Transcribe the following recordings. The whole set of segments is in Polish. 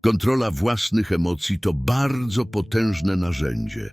Kontrola własnych emocji to bardzo potężne narzędzie.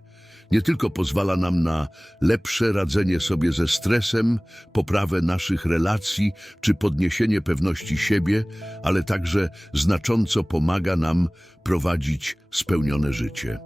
Nie tylko pozwala nam na lepsze radzenie sobie ze stresem, poprawę naszych relacji czy podniesienie pewności siebie, ale także znacząco pomaga nam prowadzić spełnione życie.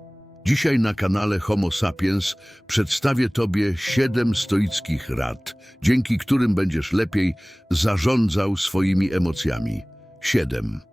Dzisiaj na kanale Homo Sapiens przedstawię Tobie siedem stoickich rad, dzięki którym będziesz lepiej zarządzał swoimi emocjami. Siedem.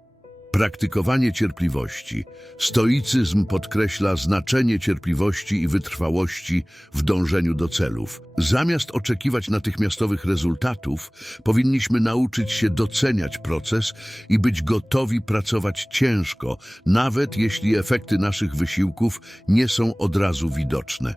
Praktykowanie cierpliwości. Stoicyzm podkreśla znaczenie cierpliwości i wytrwałości w dążeniu do celów. Zamiast oczekiwać natychmiastowych rezultatów, powinniśmy nauczyć się doceniać proces i być gotowi pracować ciężko, nawet jeśli efekty naszych wysiłków nie są od razu widoczne.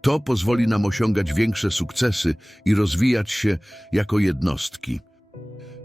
To pozwoli nam osiągać większe sukcesy i rozwijać się jako jednostki.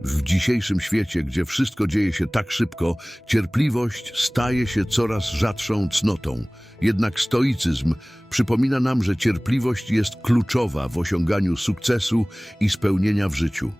W dzisiejszym świecie, gdzie wszystko dzieje się tak szybko, cierpliwość staje się coraz rzadszą cnotą. Jednak stoicyzm przypomina nam, że cierpliwość jest kluczowa w osiąganiu sukcesu i spełnienia w życiu.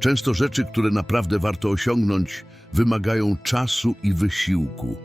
Często rzeczy, które naprawdę warto osiągnąć, wymagają czasu i wysiłku.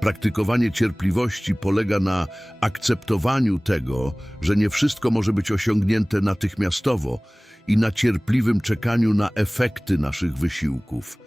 Praktykowanie cierpliwości polega na akceptowaniu tego, że nie wszystko może być osiągnięte natychmiastowo i na cierpliwym czekaniu na efekty naszych wysiłków.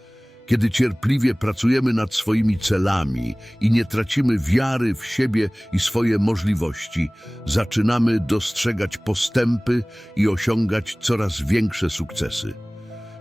Kiedy cierpliwie pracujemy nad swoimi celami i nie tracimy wiary w siebie i swoje możliwości, zaczynamy dostrzegać postępy i osiągać coraz większe sukcesy.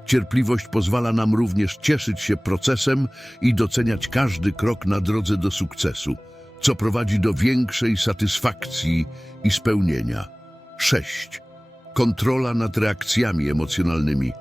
Cierpliwość pozwala nam również cieszyć się procesem i doceniać każdy krok na drodze do sukcesu, co prowadzi do większej satysfakcji i spełnienia. 6. Kontrola nad reakcjami emocjonalnymi.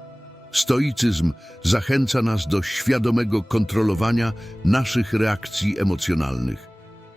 Stoicyzm zachęca nas do świadomego kontrolowania naszych reakcji emocjonalnych.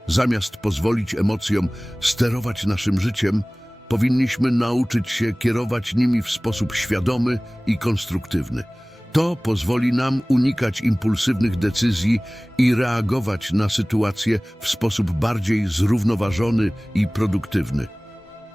Zamiast pozwolić emocjom sterować naszym życiem, powinniśmy nauczyć się kierować nimi w sposób świadomy i konstruktywny. To pozwoli nam unikać impulsywnych decyzji i reagować na sytuacje w sposób bardziej zrównoważony i produktywny.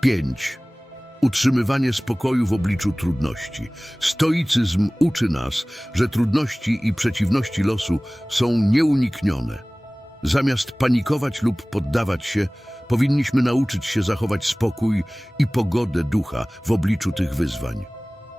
5. Utrzymywanie spokoju w obliczu trudności. Stoicyzm uczy nas, że trudności i przeciwności losu są nieuniknione. Zamiast panikować lub poddawać się, powinniśmy nauczyć się zachować spokój i pogodę ducha w obliczu tych wyzwań.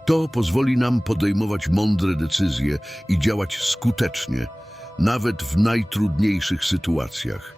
To pozwoli nam podejmować mądre decyzje i działać skutecznie, nawet w najtrudniejszych sytuacjach.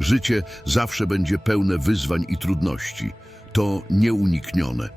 Życie zawsze będzie pełne wyzwań i trudności. To nieuniknione.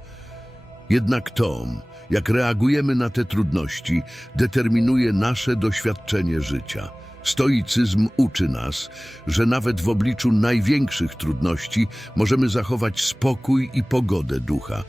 Jednak to, jak reagujemy na te trudności, determinuje nasze doświadczenie życia. Stoicyzm uczy nas, że nawet w obliczu największych trudności możemy zachować spokój i pogodę ducha.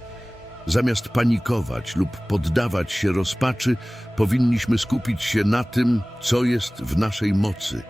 Zamiast panikować lub poddawać się rozpaczy, powinniśmy skupić się na tym, co jest w naszej mocy,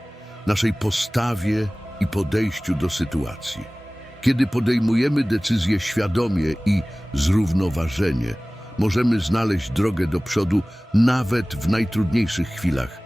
naszej postawie i podejściu do sytuacji. Kiedy podejmujemy decyzje świadomie i zrównoważenie, możemy znaleźć drogę do przodu nawet w najtrudniejszych chwilach.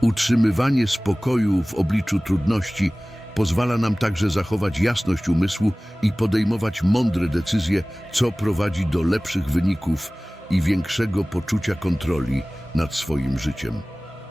Utrzymywanie spokoju w obliczu trudności pozwala nam także zachować jasność umysłu i podejmować mądre decyzje, co prowadzi do lepszych wyników i większego poczucia kontroli nad swoim życiem.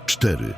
4.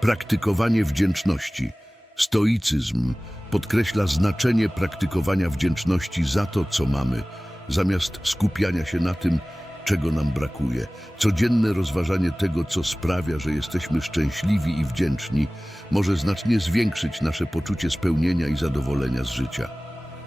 Praktykowanie wdzięczności. Stoicyzm podkreśla znaczenie praktykowania wdzięczności za to, co mamy, zamiast skupiania się na tym, czego nam brakuje. Codzienne rozważanie tego, co sprawia, że jesteśmy szczęśliwi i wdzięczni, może znacznie zwiększyć nasze poczucie spełnienia i zadowolenia z życia.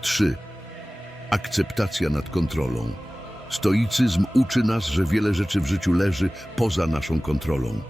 3. Akceptacja nad kontrolą. Stoicyzm uczy nas, że wiele rzeczy w życiu leży poza naszą kontrolą.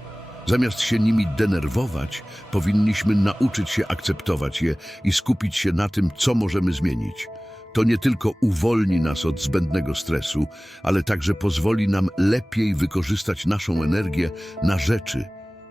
Zamiast się nimi denerwować, powinniśmy nauczyć się akceptować je i skupić się na tym, co możemy zmienić. To nie tylko uwolni nas od zbędnego stresu, ale także pozwoli nam lepiej wykorzystać naszą energię na rzeczy,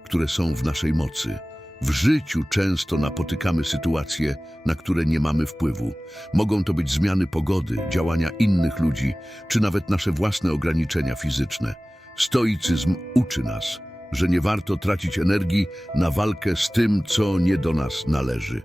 które są w naszej mocy. W życiu często napotykamy sytuacje, na które nie mamy wpływu. Mogą to być zmiany pogody, działania innych ludzi, czy nawet nasze własne ograniczenia fizyczne. Stoicyzm uczy nas, że nie warto tracić energii na walkę z tym, co nie do nas należy.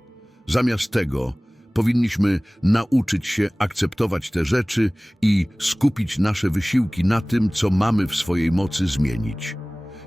Zamiast tego powinniśmy nauczyć się akceptować te rzeczy i skupić nasze wysiłki na tym, co mamy w swojej mocy zmienić.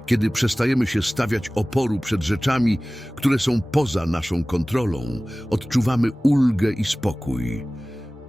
Kiedy przestajemy się stawiać oporu przed rzeczami, które są poza naszą kontrolą, odczuwamy ulgę i spokój.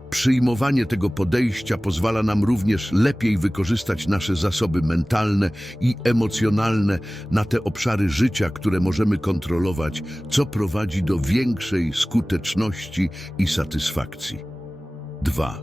Przyjmowanie tego podejścia pozwala nam również lepiej wykorzystać nasze zasoby mentalne i emocjonalne na te obszary życia, które możemy kontrolować, co prowadzi do większej skuteczności i satysfakcji. 2.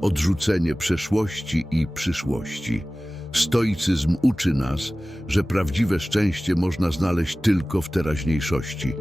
Odrzucenie przeszłości i przyszłości. Stoicyzm uczy nas, że prawdziwe szczęście można znaleźć tylko w teraźniejszości.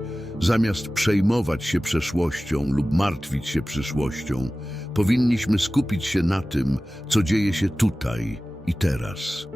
Zamiast przejmować się przeszłością lub martwić się przyszłością, powinniśmy skupić się na tym, co dzieje się tutaj i teraz.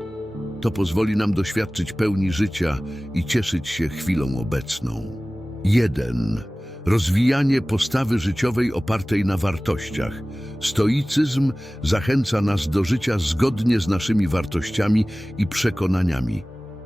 To pozwoli nam doświadczyć pełni życia i cieszyć się chwilą obecną. 1. Rozwijanie postawy życiowej opartej na wartościach. Stoicyzm zachęca nas do życia zgodnie z naszymi wartościami i przekonaniami.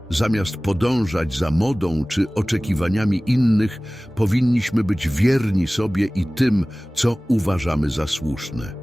Zamiast podążać za modą czy oczekiwaniami innych, powinniśmy być wierni sobie i tym, co uważamy za słuszne.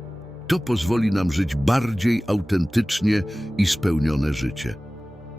To pozwoli nam żyć bardziej autentycznie i spełnione życie.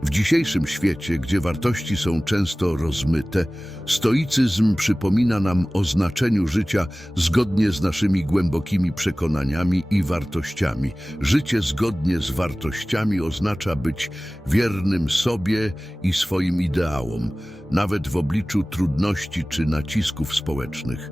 W dzisiejszym świecie, gdzie wartości są często rozmyte, stoicyzm przypomina nam o znaczeniu życia zgodnie z naszymi głębokimi przekonaniami i wartościami. Życie zgodnie z wartościami oznacza być wiernym sobie i swoim ideałom, nawet w obliczu trudności czy nacisków społecznych.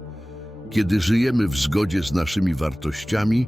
Kiedy żyjemy w zgodzie z naszymi wartościami,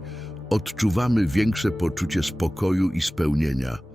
odczuwamy większe poczucie spokoju i spełnienia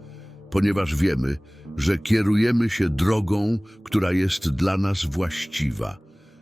ponieważ wiemy, że kierujemy się drogą, która jest dla nas właściwa.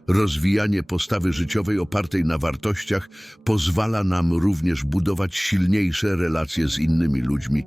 Rozwijanie postawy życiowej opartej na wartościach pozwala nam również budować silniejsze relacje z innymi ludźmi,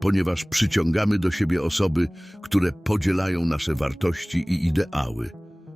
ponieważ przyciągamy do siebie osoby, które podzielają nasze wartości i ideały.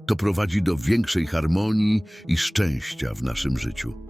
To prowadzi do większej harmonii i szczęścia w naszym życiu.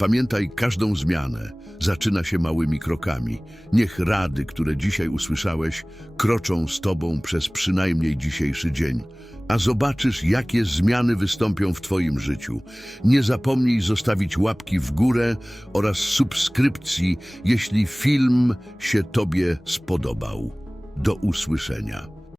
Pamiętaj, każdą zmianę zaczyna się małymi krokami. Niech rady, które dzisiaj usłyszałeś, kroczą z Tobą przez przynajmniej dzisiejszy dzień, a zobaczysz, jakie zmiany wystąpią w Twoim życiu. Nie zapomnij zostawić łapki w górę oraz subskrypcji, jeśli film się Tobie spodobał. Do usłyszenia.